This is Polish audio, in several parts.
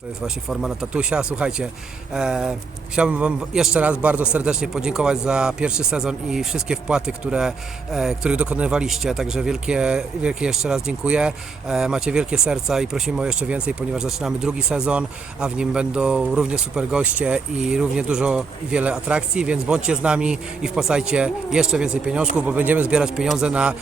To jest właśnie forma na tatusia. Słuchajcie, e, chciałbym Wam jeszcze raz bardzo serdecznie podziękować za pierwszy sezon i wszystkie wpłaty, które, e, których dokonywaliście. Także wielkie, wielkie jeszcze raz dziękuję. E, macie wielkie serca i prosimy o jeszcze więcej, ponieważ zaczynamy drugi sezon, a w nim będą równie super goście i równie dużo i wiele atrakcji, więc bądźcie z nami i wpłacajcie jeszcze więcej pieniążków, bo będziemy zbierać pieniądze na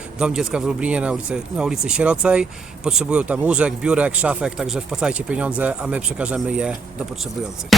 Dom Dziecka w Lublinie na ulicy, na ulicy Sierocej. Potrzebują tam łóżek, biurek, szafek, także wpłacajcie pieniądze, a my przekażemy je do potrzebujących.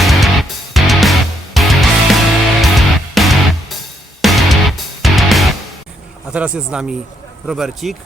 A teraz jest z nami Robercik,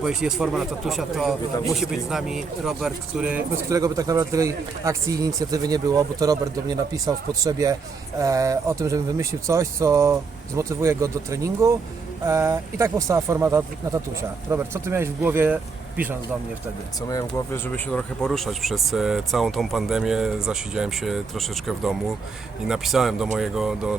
bo jeśli jest forma na tatusia, to musi być z nami Robert, który, bez którego by tak naprawdę tej akcji i inicjatywy nie było, bo to Robert do mnie napisał w potrzebie e, o tym, żebym wymyślił coś, co zmotywuje go do treningu e, i tak powstała forma na tatusia. Robert, co ty miałeś w głowie pisząc do mnie wtedy? Co miałem w głowie, żeby się trochę poruszać. Przez e, całą tą pandemię, zasiedziałem się troszeczkę w domu i napisałem do mojego, do,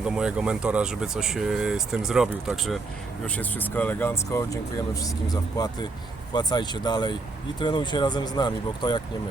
do mojego mentora, żeby coś e, z tym zrobił, także już jest wszystko elegancko, dziękujemy wszystkim za wpłaty, wpłacajcie dalej i trenujcie razem z nami, bo kto jak nie my.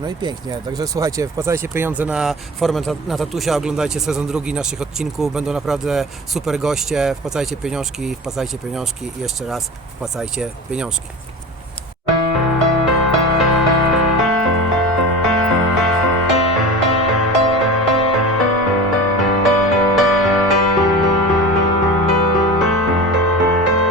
No i pięknie, także słuchajcie, wpłacajcie pieniądze na formę ta- na tatusia, oglądajcie sezon drugi naszych odcinków, będą naprawdę super goście, wpłacajcie pieniążki, wpłacajcie pieniążki i jeszcze raz wpłacajcie pieniążki.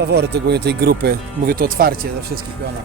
Faworyt ogólnie tej grupy, mówię to otwarcie za wszystkich piona.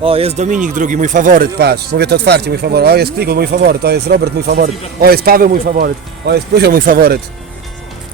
O, jest Dominik drugi, mój faworyt, patrz, mówię to otwarcie, mój faworyt. O, jest Kliko, mój faworyt, o, jest Robert, mój faworyt. O, jest Paweł, mój faworyt. O, jest Prusio, mój faworyt.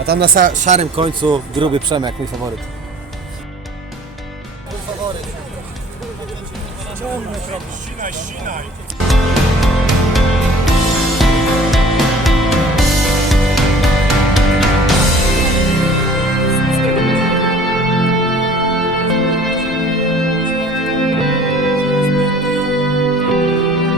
A tam na szarym końcu gruby Przemek, mój faworyt. Mój faworyt.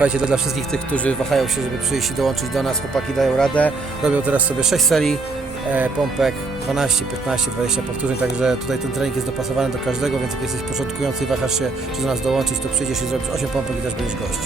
Słuchajcie, to dla wszystkich tych, którzy wahają się, żeby przyjść i dołączyć do nas, chłopaki dają radę. Robią teraz sobie 6 serii e, pompek, 12, 15, 20 powtórzeń, także tutaj ten trening jest dopasowany do każdego, więc jak jesteś początkujący i wahasz się, czy do nas dołączyć, to przyjdziesz i zrobisz 8 pompek i też będziesz gość.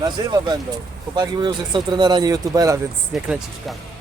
Na żywo będą. Chłopaki mówią, że chcą trenera, nie youtubera, więc nie kręcić kamer.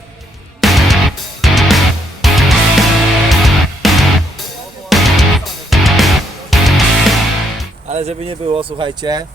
Ale żeby nie było, słuchajcie,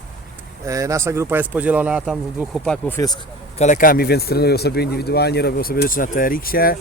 e, nasza grupa jest podzielona, tam dwóch chłopaków jest kalekami, więc trenują sobie indywidualnie, robią sobie rzeczy na TRX-ie,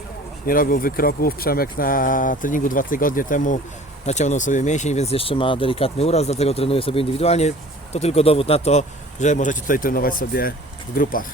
nie robią wykroków. Przemek na treningu dwa tygodnie temu naciągnął sobie mięsień, więc jeszcze ma delikatny uraz, dlatego trenuje sobie indywidualnie. To tylko dowód na to, że możecie tutaj trenować sobie w grupach.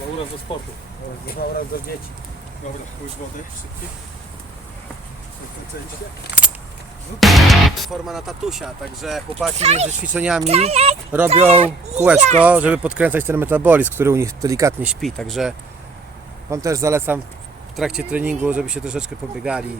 No uraz do sportu. Uraz do dzieci. Dobra, łyż wody, szybki. Forma na tatusia, także chłopaki między ćwiczeniami robią kółeczko, żeby podkręcać ten metabolizm, który u nich delikatnie śpi, także Wam też zalecam w trakcie treningu, żeby się troszeczkę pobiegali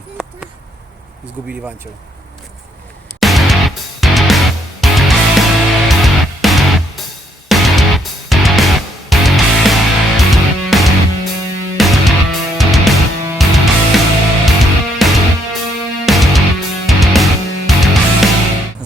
i zgubili wancią.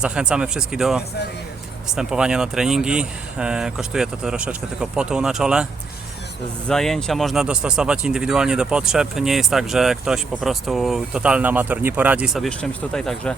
Zachęcamy wszystkich do wstępowania na treningi. E, kosztuje to troszeczkę tylko potu na czole. Zajęcia można dostosować indywidualnie do potrzeb. Nie jest tak, że ktoś po prostu totalny amator nie poradzi sobie z czymś tutaj, także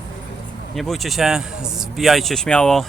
nie bójcie się, zbijajcie śmiało.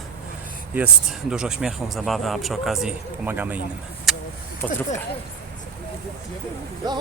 Jest dużo śmiechu, zabawy, a przy okazji pomagamy innym. Pozdrówka.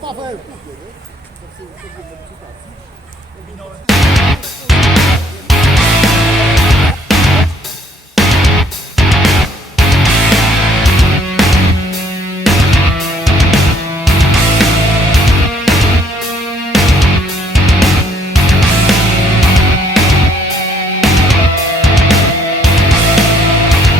Paweł!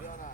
Biona.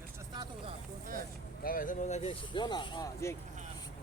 Jeszcze statą tam, tu też. Dawaj, ze mną największy. Biona, a, dzięki.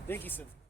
Dzięki syn.